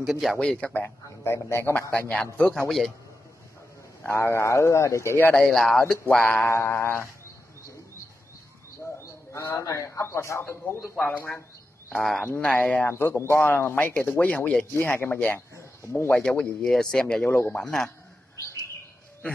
xin kính chào quý vị các bạn. Hiện tại mình đang có mặt tại nhà anh Phước không quý vị? À, ở địa chỉ ở đây là ở Đức Hòa. À, này ấp là sao tân phú đức hòa long an. À, ảnh này anh Phước cũng có mấy cây tứ quý không quý vị? Với hai cây mai vàng. Cũng muốn quay cho quý vị xem và giao lưu cùng ảnh ha.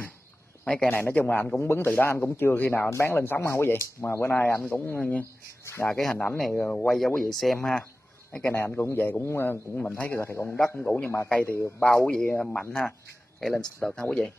Mấy cây này nói chung là anh cũng bứng từ đó anh cũng chưa khi nào anh bán lên sóng ha quý vị? Mà bữa nay anh cũng nhờ cái hình ảnh này quay cho quý vị xem ha mấy cây này anh cũng về cũng cũng mình thấy thì cũng đất cũng cũ nhưng mà cây thì bao quý vị mạnh ha. Cây lên được ha quý vị.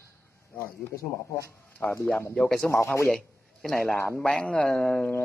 Rồi vô cái số 1 thôi. Rồi bây giờ mình vô cây số 1 ha quý vị. Cái này là anh bán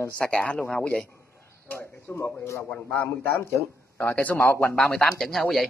uh, xa cả luôn ha quý vị. Rồi cái số 1 này là hoành 38 chừng rồi cây số 1 hoành 38 chững ha quý vị.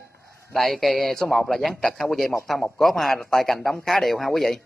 Đây cây số 1 là dáng trật ha quý vị một thân một cốt ha tay cành đóng khá đều ha quý vị.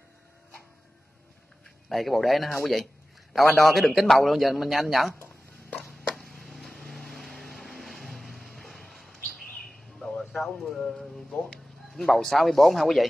Đây cái bầu đế nó ha quý vị. Đâu anh đo cái đường kính bầu luôn giờ mình nhanh nhận đầu là 64 Tính bầu 64 ha quý vị.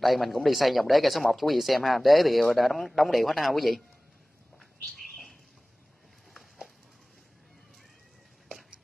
Đây mình cũng đi xây dòng đế cây số 1 cho quý vị xem ha. Đế thì đã đóng, đóng đều hết ha quý vị.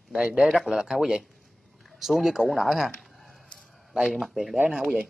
Đây đế rất là lực ha quý vị. Xuống dưới cũ nở ha. Đây mặt tiền đế nè ha quý vị.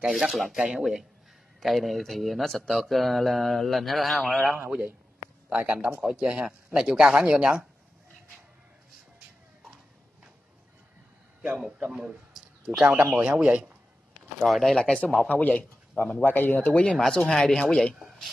Cây rất là cây ha quý vị. Cây này thì nó sạch tược ờ, lên hết ha đó ha quý vị. Tay cầm đóng khỏi chơi ha. Cái này chiều cao khoảng nhiêu anh nhẫn? Cao 110 chiều cao 110 ha quý vị? Rồi đây là cây số 1 ha quý vị? Rồi mình qua cây tứ quý với mã số 2 đi ha quý vị?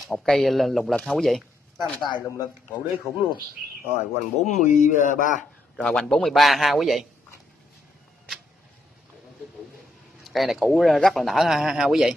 Một cây lùng lực ha quý vị? Tam tài lồng lực bộ đế khủng luôn. Rồi hoành 43 rồi hoành 43 ha quý vị. Cây này cũ rất là nở ha, ha, ha quý vị.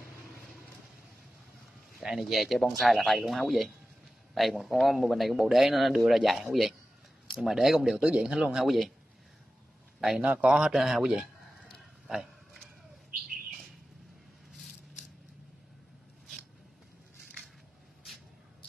Cây này về chơi bonsai là thầy luôn ha quý vị? Đây mà có bên này cũng bộ đế nó đưa ra dài ha quý vị? Nhưng mà đế cũng đều tứ diện hết luôn ha quý vị đây nó có hết ha quý vị. Đây.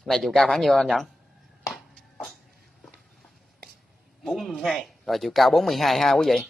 Này chiều cao khoảng nhiêu anh nhẫn? 42 rồi chiều cao 42 ha quý vị.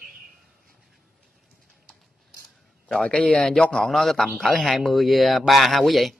Rồi cái ờ, giót ngọn nó cái tầm cỡ 23 ha quý vị.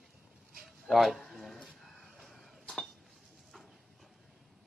Rồi.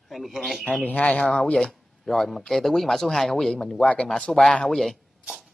22 22 ha, ha quý vị rồi mà cây tứ quý mã số 2 ha quý vị mình qua cây mã số 3 ha quý vị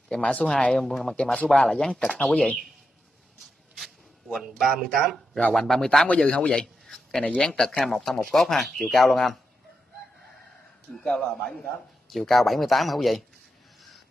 cây mã số 2 mà cây mã số 3 là dáng trực ha quý vị hoành 38 rồi hoành 38 có dư ha quý vị cây này dáng trực ha một thân một cốt ha chiều cao luôn anh. Chiều cao là 78 chiều cao 78 ha quý vị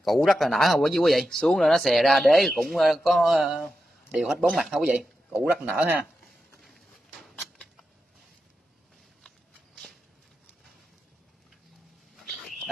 cũ rất là nở ha quý vị xuống rồi nó xè ra đế cũng ờ, có ờ, đều hết bốn mặt ha quý vị cũ rất nở ha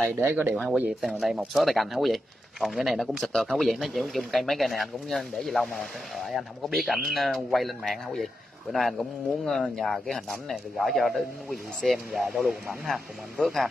đây đế có đều ha quý vị đây một số tay cành ha quý vị còn cái này nó cũng xịt tược ha quý vị nó chỉ dùng cây mấy cây này anh cũng để gì lâu mà anh không có biết ảnh ờ, quay lên mạng ha quý vị bữa nay anh cũng muốn nhờ cái hình ảnh này thì gửi cho đến quý vị xem và giao lưu cùng ảnh ha cùng anh Phước ha.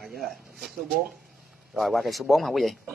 Với lại số 4 rồi qua cây số 4 hả quý vị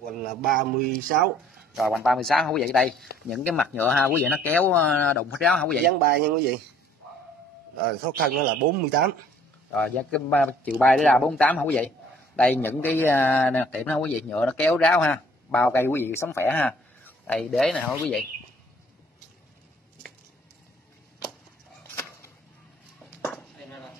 hoành là 36 rồi hoành 36 hả quý vị đây những cái mặt nhựa ha quý vị nó kéo ờ, đụng hết ráo hả quý vị dáng bay nha quý vị. Rồi khó thân nó là 48 rồi giá cái ba- chiều bay nó ra 48 hả quý vị đây những cái uh, tiệm ha quý vị nhựa nó kéo ráo ha. Bao cây quý vị sống khỏe ha. Đây đế này hả quý vị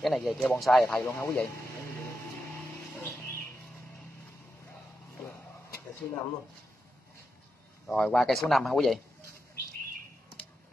cái này về chơi bonsai thầy luôn hả quý vị cái số 5 luôn. Rồi qua cây số 5 hả quý vị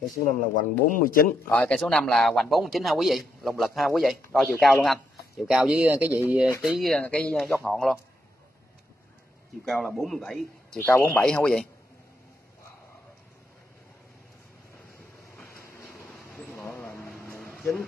cái số 5 là hoành 49 rồi cây số 5 là hoành 49 ha quý vị. Lùng lực ha quý vị. Đo chiều cao luôn anh. Chiều cao với cái gì tí cái giót ngọn luôn. Chiều cao là 47 chiều cao 47 hả quý vị. cái là 19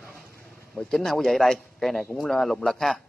19 hả quý vị. Đây cây này cũng lùng lực ha.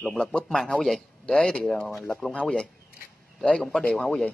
Lùng lực búp măng hả quý vị. Đế thì lực luôn hả quý vị. Đế cũng có đều hả quý vị.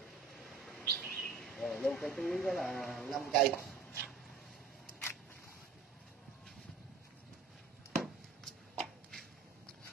Rồi lên cái túi đó là 5 cây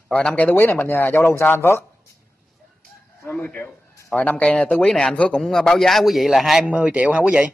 rồi năm cây tứ quý này mình à, giao lưu làm sao anh Phước? 20 triệu. Rồi năm cây tứ quý này anh Phước cũng báo giá quý vị là 20 triệu hả quý vị?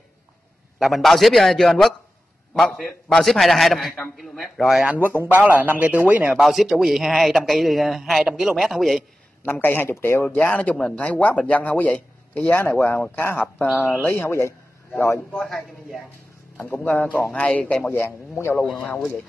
Là mình bao ship chưa chưa anh Quốc bao bao ship. hai hai trăm 200 km rồi anh Quốc cũng báo là năm cây tứ quý này bao ship cho quý vị 200 cây 200 km hả quý vị? Năm cây 20 triệu giá nói chung mình thấy quá bình dân hả quý vị? Cái giá này là khá hợp ờ, lý hả quý vị? Dạ, Rồi. cũng có hai cái máy vàng. Anh cũng ờ, còn hai cây màu vàng cũng muốn giao lưu nữa hả quý vị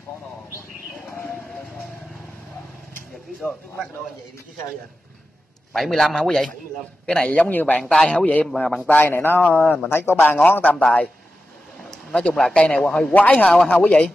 Cái đo cái mắt đo vậy đi chứ sao vậy 75 hả quý vị? 75 cái này giống như bàn tay hả quý vị? Mà bàn tay này nó mình thấy có ba ngón tam tài. Nói chung là cây này hơi quái ha ha quý vị.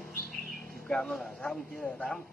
Chiều cao nó là 6 chứ 8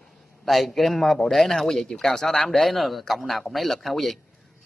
đây cái bộ đế nó ha quý vị? Chiều cao 68 đế nó cộng nào cộng lấy lực ha quý vị?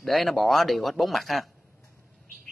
Đế nó bỏ đều hết bốn mặt ha.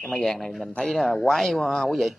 Cái mai vàng này nhìn thấy nó quái quá ha quý vị.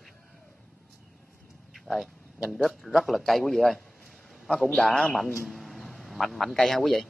Đây nhìn rất rất là cây quý vị ơi. Nó cũng đã mạnh mạnh mạnh cây ha quý vị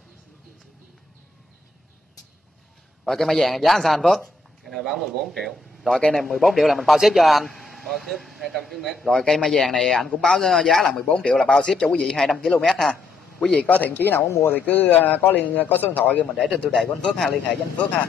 rồi cây mai vàng giá sao anh Phước? Cái này bán 14 triệu. Rồi cây này 14 triệu là mình bao ship cho anh. Bao ship 200 km rồi cây mai vàng này anh cũng báo giá là 14 triệu là bao ship cho quý vị 200 km ha. Quý vị có thiện chí nào muốn mua thì cứ ờ, có liên có số điện thoại mình để trên tiêu đề của anh Phước ha liên hệ với anh Phước ha.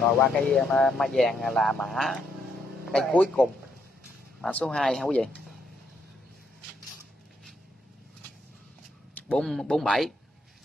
Rồi qua cây ờ, mai vàng là mã cây cuối cùng. Mã số 2 ha quý vị. 4 47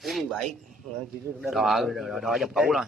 47 rồi rồi rồi rồi dòng cũ rồi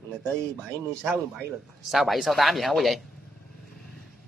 này tới 70 67 rồi. 67 68 gì hả quý vị?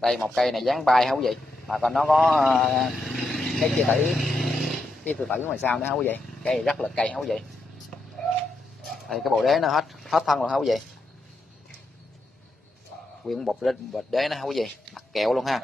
Đây, một cây này dán bay hả quý vị? Mà còn nó có ờ, cái kia tử, cái từ tử ngoài sau nữa hả quý vị? Cây rất là cây hả quý vị? Đây, cái bộ đế nó hết hết thân rồi hả quý vị? Nguyên bột lên bột đế nó hả quý vị? Mặt kẹo luôn ha.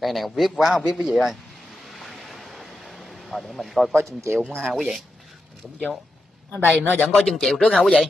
Cây này viết quá, không viết cái gì ơi rồi để mình coi có chân triệu không ha quý vị? Mình cũng chứ ở đây nó vẫn có chân triệu trước hả quý vị.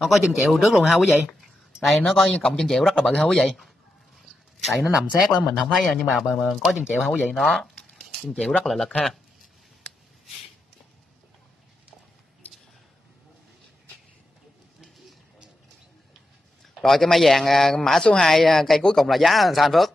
Nó có chân triệu trước luôn ha quý vị. Đây nó có cộng chân triệu rất là bự ha quý vị. Tại nó nằm sát lắm mình không thấy nhưng mà, mà, mà có chân triệu ha quý vị. Nó chân triệu rất là lực ha. Rồi cái mai vàng à, mã số 2 à, cây cuối cùng là giá sao anh Phước?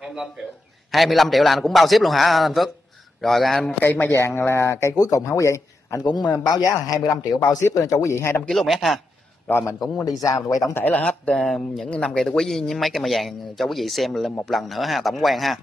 25 triệu. 25 triệu là cũng bao ship luôn hả anh Phước? Rồi à, cây mai vàng là cây cuối cùng hả quý vị anh cũng ờ, báo giá là 25 triệu bao ship ờ, cho quý vị 200 km ha. Rồi mình cũng đi ra mình quay tổng thể là hết ờ, những năm cây tôi quý với mấy cây mà vàng cho quý vị xem lên một lần nữa ha tổng quan ha.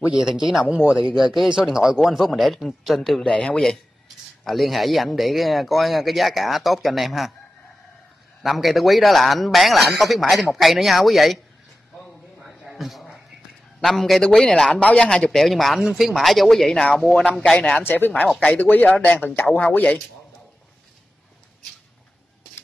Quý vị thiện chí nào muốn mua thì cái số điện thoại của anh Phước mình để trên tiêu đề ha quý vị. À, liên hệ với anh để có cái giá cả tốt cho anh em ha. Năm cây tứ quý đó là anh bán là anh có khuyến mãi thêm một cây nữa nha quý vị năm cây tứ quý này là anh báo giá 20 triệu nhưng mà anh khuyến mãi cho quý vị nào mua 5 cây này anh sẽ khuyến mãi một cây tứ quý ở đang từng chậu ha quý vị.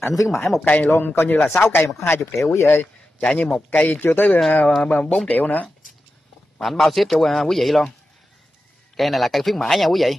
Anh khuyến mãi một cây luôn coi như là 6 cây mà có 20 triệu quý vị chạy như một cây chưa tới 4 triệu nữa. Mà anh bao ship cho quý vị luôn. Cây này là cây khuyến mãi nha quý vị.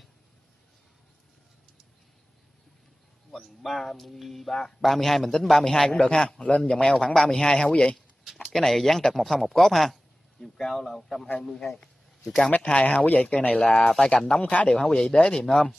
Mình 33 32 mình tính 32 cũng được ha. Lên vòng eo khoảng 32 ha quý vị. Cái này dán trật một thân một cốt ha chiều cao là 122 chiều cao mét hai ha quý vị cây này là tay cành đóng khá đều ha quý vị đế thì nôm.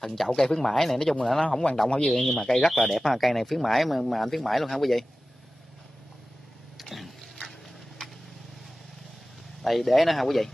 Thần chậu cây khuyến mãi này nói chung là nó không quan trọng hả quý vị nhưng mà cây rất là đẹp ha cây này khuyến mãi mà, mà anh khuyến mãi luôn ha quý vị. Đây đế nó ha quý vị.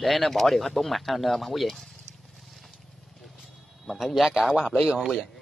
Đế nó bỏ đều hết bốn mặt ha nôm ha quý vị. Mình thấy giá cả quá hợp lý luôn ha quý vị.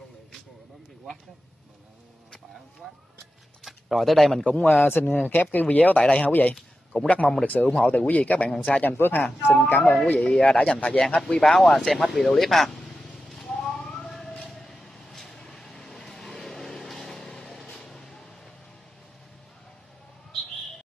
Rồi tới đây mình cũng ờ, xin khép cái video tại đây ha quý vị. Cũng rất mong được sự ủng hộ từ quý vị các bạn gần xa cho anh Phước ha. Xin cảm ơn quý vị ờ, đã dành thời gian hết quý báo ờ, xem hết video clip ha.